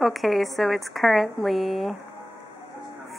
Okay, so it's currently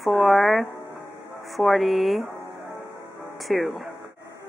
4:42.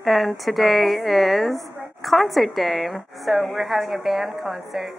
And today is concert day. So we're having a band concert,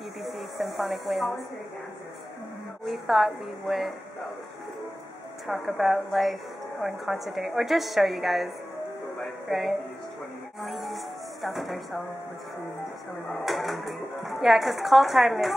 UBC Symphonic Winds. Mm-hmm. We thought we would talk about life on concert day or just show you guys, right? We just stuffed ourselves with food, so we won't hungry. Yeah, because call time is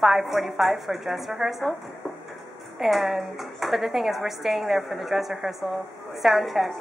5:45 for dress rehearsal, and but the thing is, we're staying there for the dress rehearsal, sound check,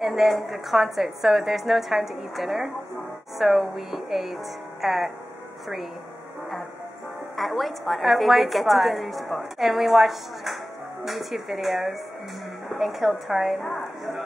and then the concert. So there's no time to eat dinner. So we ate at three, At, at White Spot, our At favorite White get Spot. together spot. and we watched YouTube videos mm-hmm. and killed time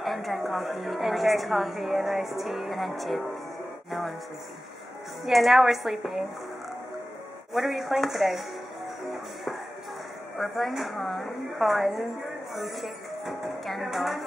And drank coffee. And, and drank tea, coffee and iced tea. And had chips. Now I'm sleepy. Yeah, now we're sleeping. What are you playing today? We're playing Han, Han. Luchik, Gandalf,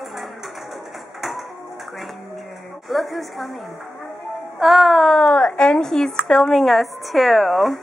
Grainger. Look who's coming. Oh, and he's filming us too.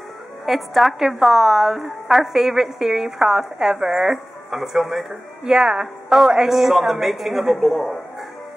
It's Dr. Bob, our favorite theory prof ever. I'm a filmmaker. Yeah. Oh, and This is you. on the making of a blog.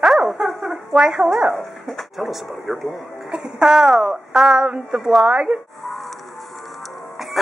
Oh, why hello. Tell us about your blog. Oh, um, the blog. They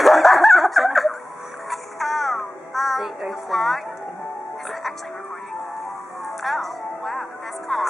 are blog? Is it actually recording? Oh, wow, that's cool.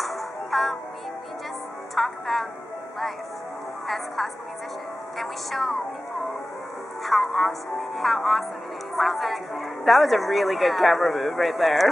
Um, we, we just talk about life as a classical musician, and we show people how awesome it is. How awesome it is. Wow, exactly. That was a really good camera move right there.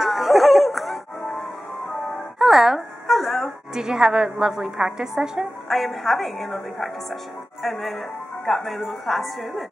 hello. Hello. Did you have a lovely practice session? I am having a lovely practice session. And then got my little classroom and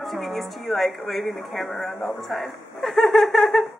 Have to get used to you like waving the camera around all the time.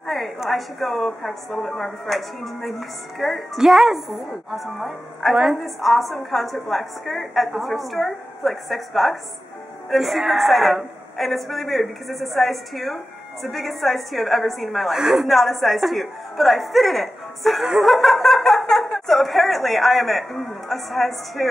Alright, well I should go practice a little bit more before I change my new skirt. Yes. Awesome what? I What? found this awesome concert black skirt at the thrift Oh. store for like six bucks. And I'm super excited. And it's really weird because it's a size two. It's the biggest size two I've ever seen in my life. It's not a size two, but I fit in it. So, so apparently I am at mm, a size two.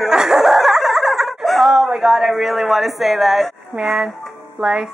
Oh my god, I really want to say that. Man, life.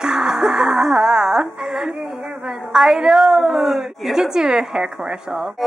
I love your hair, by the way. I know. you. You could do a hair commercial.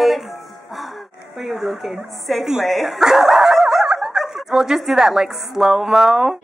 What are you looking? Safeway. We'll just do that like slow mo.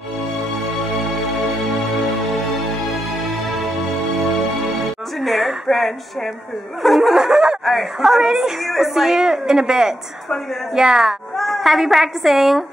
Generic brand shampoo. Alright. Already? See you We'll in see like you in a bit. 20 minutes. Yeah. Happy practicing.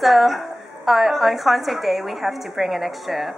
So, on, on concert day, we have to bring an extra,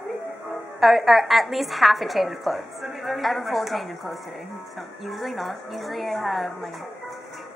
or, or at least half a change of clothes. I have a full change of clothes today. So usually not. Usually I have my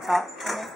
top in it.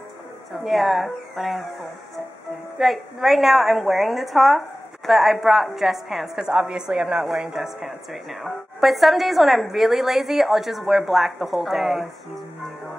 So Yeah. But I have full set today. Right, right now, I'm wearing the top, but I brought dress pants because obviously I'm not wearing dress pants right now. But some days when I'm really lazy, I'll just wear black the whole oh, day. Oh, excuse me.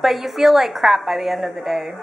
But you feel like crap by the end of the day.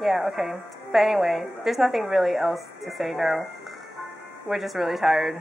Yeah, okay. But anyway, there's nothing really else to say now. We're just really tired.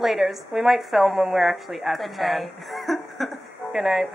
Laters. We might film when we're actually at Good the night. Good night.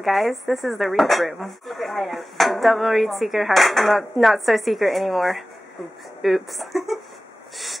Guys, this is the reed room. Secret hideout. Double reed secret house. Not, not so secret anymore. Oops. Oops.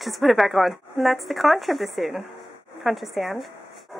Just put it back on. And that's the contra bassoon. Contra stand.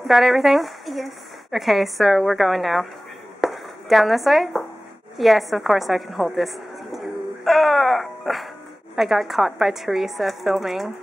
Got everything? Yes. Okay, so we're going now. Down this way? Yes, of course I can hold this. Ugh. I got caught by Teresa filming.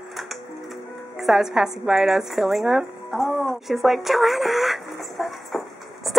Because I was passing by and I was filming them. Oh. She's like, Joanna!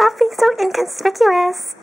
Stop being so inconspicuous!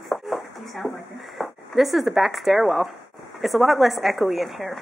You sound like her. This is the back stairwell. It's a lot less echoey in here.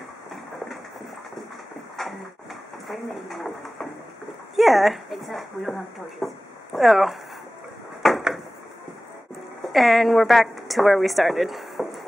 Bring the evil light. Yeah. Except we don't have torches. Oh. And we're back to where we started.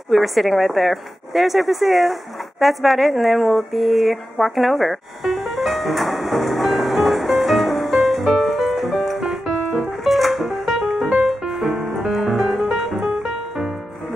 We were sitting right there. There's our bassoon. That's about it, and then we'll be walking over.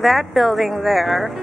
That building there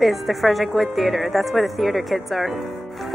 is the Frederic Wood Theater. That's where the theater kids are.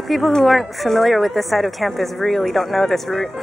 People who aren't familiar with this side of campus really don't know this route.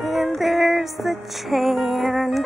And there's the Chan.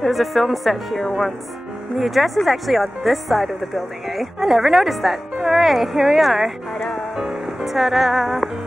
There was a film set here once. The address is actually on this side of the building, eh? I never noticed that. Alright, here we are. Ta-da! Ta-da!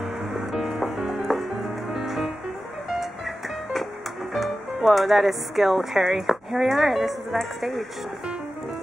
Whoa, that is skill, Carrie. Here we are. This is the backstage.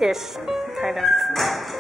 Ish. Kind of.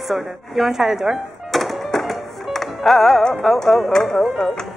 Sort of. You want to try the door? Oh, oh, oh, oh, oh, oh, oh.